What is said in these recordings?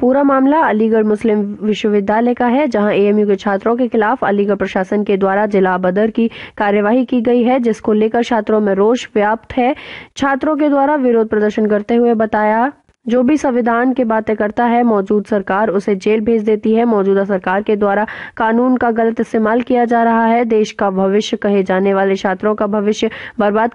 पूरा मामला अलीगढ़ मुस्लिम विश्वविद्यालय का है, जहाँ एएमयू के छात्रों के खिलाफ अलीगढ़ प्रशासन के द्वारा जिला बदर की कार्यवाही की गई है, जिसको लेकर छात्रों में रोष व्याप्त है। छात्रों के द्वारा विरोध प्रदर्शन करते हुए बताया, जो भी संविधान की बातें करता है, मौजूद सरकार उसे जेल भेज देती है। मौजूदा सरकार के द्वारा कानून का गलत इस्तेमाल किया जा रहा है। देश का भविष्य कहे जाने वाले छात्रों का भविष्य बर्बाद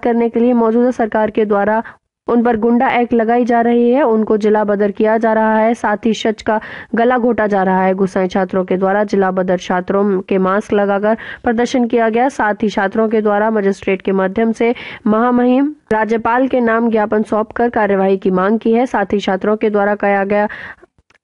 करने के लिए मौजूदा सरकार के द्वारा उन पर गुंडा एक्ट लगाई जा रही है। उनको जिला बदर किया जा रहा है। साथ ही सच का गला घोटा जा रहा है। गुस्साई छात्रों के द्वारा जिला बदर छात्रों के मास्क लगाकर प्रदर्शन किया गया। साथ ही छात्रों के द्वारा मजिस्ट्रेट के माध्यम से महामहिम राज्यपाल के नाम ज्ञापन सौंप कर कार्यवाही की मांग की है। साथ ही छात्रों के द्वारा कहा गया,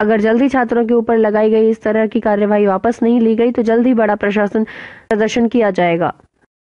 अगर जल्दी छात्रों के ऊपर लगाई गई इस तरह की कार्यवाही वापस नहीं ली गई तो जल्द ही बड़ा प्रशासन प्रदर्शन किया जाएगा।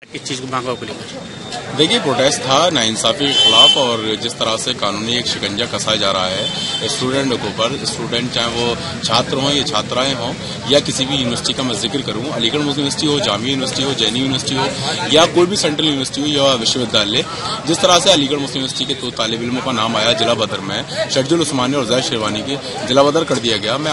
किस चीज़ को मांगा को लेकर? देखिए प्रोटेस्ट था, नाइंसाफी के खिलाफ और जिस तरह से कानूनी एक शिकंजा कसा जा रहा है स्टूडेंट के ऊपर स्टूडेंट चाहे वो छात्र हों या छात्राएँ हों, या किसी भी यूनिवर्सिटी का मैं ज़िक्र करूँ, अलीगढ़ मुस्लिम यूनिवर्सिटी हो जामिया यूनिवर्सिटी हो, जैनी यूनिवर्सिटी हो, या कोई भी सेंट्रल यूनिवर्सिटी हो या विश्वविद्यालय, जिस तरह से अलीगढ़ मुस्लिम यूनिवर्सिटी के दो तालब इलमों का नाम आया, जिला बदर में, शर्जुल उस्मानी और जैद शेरवानी के, जिला बदर कर दिया गया। मैं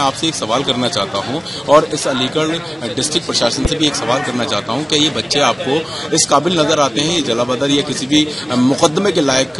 आपसे एक सवाल करना चाहता हूँ और इस अलीगढ़ डिस्ट्रिक्ट प्रशासन से भी एक सवाल करना चाहता हूँ कि ये बच्चे आपको इस काबिल नज़र आते हैं, ये जला बदर या किसी भी मुकदमे के लायक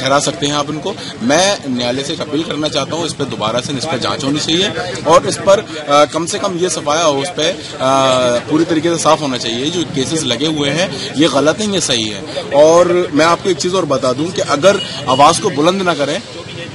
ठहरा सकते हैं आप इनको मैं न्यायालय से अपील करना चाहता हूँ, इस पर दोबारा से, इस पर जाँच होनी चाहिए और इस पर कम से कम ये सफाया हो उस पर पूरी तरीके से साफ़ होना चाहिए। जो केसेस लगे हुए हैं, ये गलत है, ये सही है। और मैं आपको एक चीज़ और बता दूँ कि अगर आवाज़ को बुलंद ना करें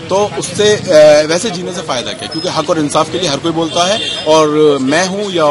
तो उससे वैसे जीने से फ़ायदा क्या? क्योंकि हक और इंसाफ के लिए हर कोई बोलता है और मैं हूँ या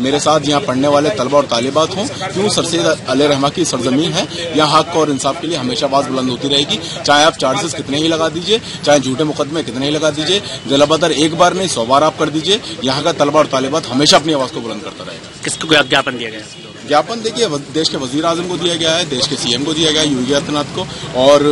मेरे साथ यहाँ पढ़ने वाले तलबा और तालिबात हों क्यों सरसैद अल रहमा की सरजमीन है? यहाँ हक और इंसाफ के लिए हमेशा आवाज़ बुलंद होती रहेगी। चाहे आप चार्जेस कितने ही लगा दीजिए चाहे झूठे मुकदमे कितने ही लगा दीजिए जलाबदर एक बार नहीं सौ बार आप कर दीजिए। यहाँ का तलबा और तालिबात हमेशा अपनी आवाज़ को बुलंद करता रहेगा। किसको ज्ञापन दिया गया? ज्ञापन देखिए देश के वज़ीर आज़म को दिया गया है देश के सीएम को दिया गया है योगी आदित्यनाथ को और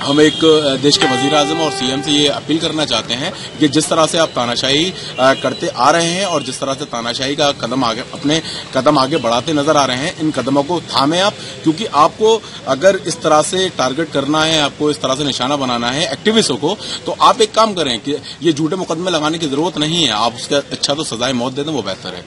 हम एक देश के वज़ीर आज़म और सीएम से ये अपील करना चाहते हैं कि जिस तरह से आप तानाशाही करते आ रहे हैं और जिस तरह से तानाशाही का कदम आगे, अपने कदम आगे बढ़ाते नज़र आ रहे हैं, इन कदमों को थामे आप, क्योंकि आपको अगर इस तरह से टारगेट करना है, आपको इस तरह से निशाना बनाना है एक्टिविस्टों को तो आप एक काम करें कि ये झूठे मुकदमे लगाने की ज़रूरत नहीं है। आप उसका अच्छा तो सजाए मौत दे दें, वो बेहतर है।